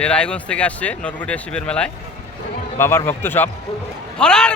সে রায়গঞ্জ থেকে আসছে নরগুটিয়া শিবের মেলায়। বাবার ভক্ত সব। হরার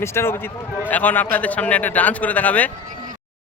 মিস্টার অভিজিৎ এখন আপনাদের সামনে একটা ডান্স করে দেখাবে।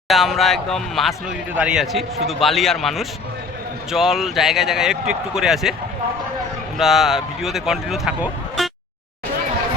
আমরা একদম মাছ নদীতে দাঁড়িয়ে আছি শুধু বালি আর মানুষ। জল জায়গায় জায়গায় একটু একটু করে আছে। তোমরা ভিডিওতে কন্টিনিউ থাকো।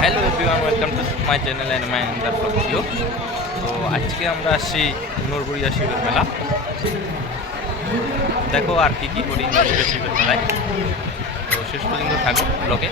Hello everyone welcome to my channel and my video তো আজকে আমরা আসছি নরগুড়িয়া শিবের মেলা। দেখো আর কি কি করি তো শেষ পর্যন্ত থাকো ব্লগে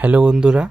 হ্যালো বন্ধুরা,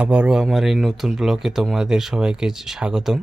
আবারও আমার এই নতুন ব্লগে তোমাদের সবাইকে স্বাগতম।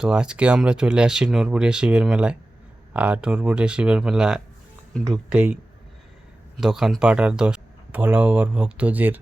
তো আজকে আমরা চলে আসি নরবুড়িয়া শিবের মেলায়। আর নরবুড়িয়া শিবের মেলা ঢুকতেই দোকানপাট আর দশ ভোলা বাবার ভক্তদের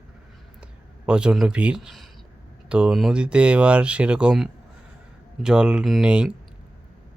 প্রচণ্ড ভিড়। তো নদীতে এবার সেরকম জল নেই।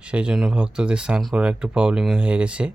সেই জন্য ভক্তদের স্নান করা একটু প্রবলেম হয়ে গেছে।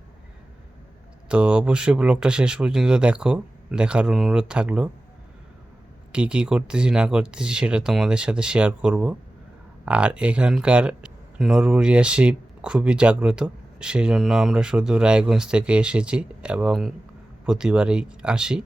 তো অবশ্যই ব্লগটা শেষ পর্যন্ত দেখো। দেখার অনুরোধ থাকল। কি কি করতেছি, না করতেছি সেটা তোমাদের সাথে শেয়ার করব। আর এখানকার নরবরিয়া শিব খুবই জাগ্রত। সেই জন্য আমরা শুধু রায়গঞ্জ থেকে এসেছি এবং প্রতিবারেই আসি।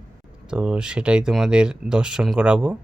তো সেটাই তোমাদের দর্শন করাবো।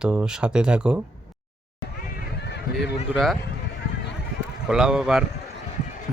তো সাথে থাকো। এই বন্ধুরা ভোলা বাবার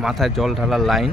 মাথায় জল ঢালার লাইন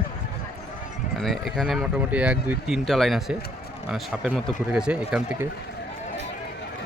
মানে এখানে মোটামুটি এক, দুই, তিনটা লাইন আছে। মানে সাপের মতো ঘুরে গেছে। এখান থেকে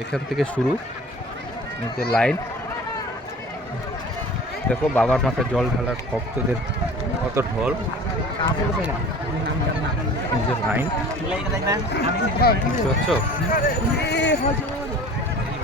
এখান থেকে শুরু। নিচে লাইন দেখো, বাবার মাথায় জল ঢালার ভক্তদের কত ঢল। লাইন বুঝতে পারছ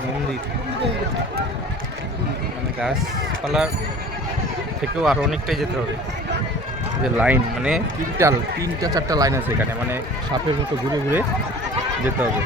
মন্দির। মানে গাছপালার থেকেও আরও অনেকটাই যেতে হবে। যে লাইন মানে তিনটা তিনটা, চারটা লাইন আছে এখানে মানে সাপের মতো ঘুরে ঘুরে যেতে হবে।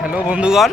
হ্যালো বন্ধুগণ,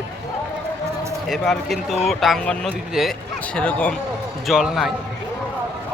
এবার কিন্তু টাঙ্গন নদীতে সেরকম জল নাই।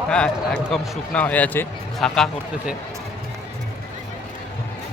হ্যাঁ একদম শুকনা হয়ে আছে ফাঁকা করতেছে।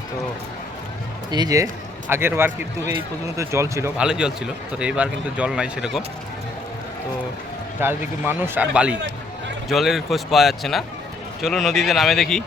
তো এই যে আগের বার কিন্তু এই পর্যন্ত জল ছিল ভালো জল ছিল, তো এইবার কিন্তু জল নাই সেরকম। তো চারিদিকে মানুষ আর বালি। জলের খোঁজ পাওয়া যাচ্ছে না। চলো নদীতে নামে দেখি।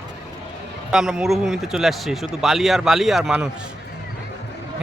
আমরা মরুভূমিতে চলে আসছি, শুধু বালি আর বালি আর মানুষ।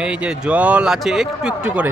এই যে জল আছে একটু একটু করে।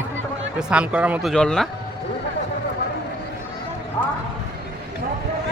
স্নান করার মতো জল না।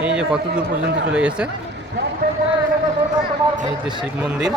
এই যে কত দূর পর্যন্ত চলে গেছে? এই যে শিব মন্দির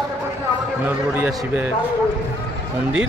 নরবরিয়া শিবের মন্দির।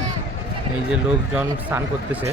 এই যে লোকজন স্নান করতেছে।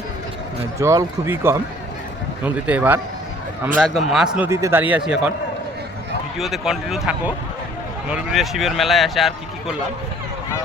মানে জল খুবই কম। নদীতে এবার। আমরা একদম মাছ নদীতে দাঁড়িয়ে আছি এখন। ভিডিওতে কন্টিনিউ থাকো। নরবরিয়া শিবের মেলায় আসে আর কি কি করলাম।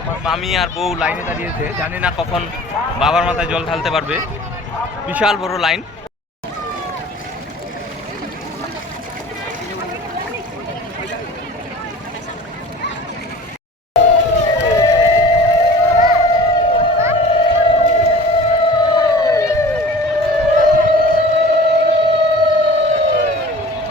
আমার মামি আর বউ লাইনে দাঁড়িয়েছে। জানি না কখন বাবার মাথায় জল ঢালতে পারবে। বিশাল বড় লাইন।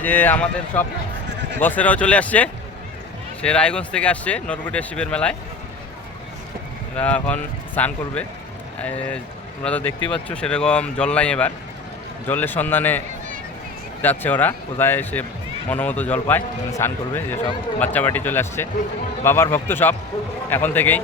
এই যে আমাদের সব বসেরাও চলে আসছে। সে রায়গঞ্জ থেকে আসছে নরগুটিয়া শিবের মেলায়। এরা এখন স্নান করবে। তোমরা তো দেখতেই পাচ্ছ সেরকম জল নাই এবার। জলের সন্ধানে যাচ্ছে ওরা। কোথায় এসে মনোমতো জল পায় স্নান করবে। যে সব বাচ্চা বাটি চলে আসছে। বাবার ভক্ত সব এখন থেকেই।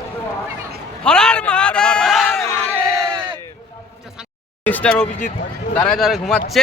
মিস্টার অভিজিৎ দাঁড়ায় দাঁড়ায় ঘুমাচ্ছে।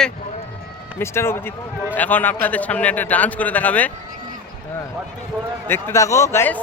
মিস্টার অভিজিৎ এখন আপনাদের সামনে একটা ডান্স করে দেখাবে। দেখতে থাকো গাইস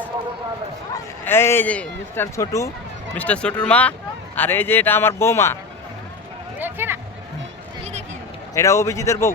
এই যে মিস্টার ছোটু মিস্টার ছোটুর মা আর এই যে এটা আমার বৌমা। এটা অভিজিতের বউ।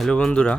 হ্যালো বন্ধুরা,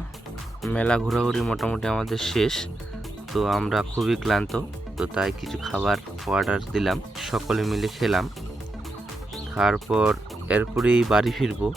মেলা ঘোরাঘুরি মোটামুটি আমাদের শেষ। তো আমরা খুবই ক্লান্ত, তো তাই কিছু খাবার অর্ডার দিলাম, সকলে মিলে খেলাম। খাওয়ার পর এরপরেই বাড়ি ফিরবো।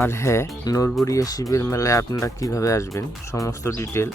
আর হ্যাঁ নরবরিয়া শিবের মেলায় আপনারা কীভাবে আসবেন, সমস্ত ডিটেল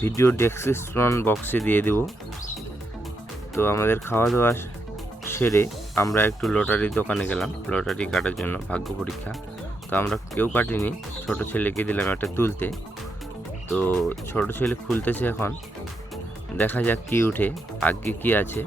ভিডিও ডেসক্রিপশন বক্সে দিয়ে দেব। তো আমাদের খাওয়া দাওয়া সেরে আমরা একটু লটারির দোকানে গেলাম। লটারি কাটার জন্য ভাগ্য পরীক্ষা। তো আমরা কেউ কাটিনি। ছোট ছেলেকে দিলাম একটা তুলতে। তো ছোট ছেলে খুলতেছে এখন। দেখা যাক কি উঠে, আগে কি আছে।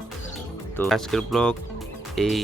তো আজকের ব্লগ এই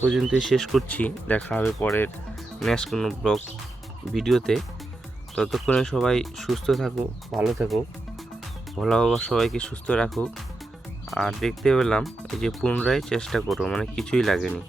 পর্যন্তই শেষ করছি। দেখা হবে পরের নেক্সট কোনো ব্লগ ভিডিওতে। ততক্ষণে সবাই সুস্থ থাকো, ভালো থাকো। ভোলা বাবা সবাইকে সুস্থ রাখুক আর দেখতে পেলাম এই যে পুনরায় চেষ্টা করো মানে কিছুই লাগেনি।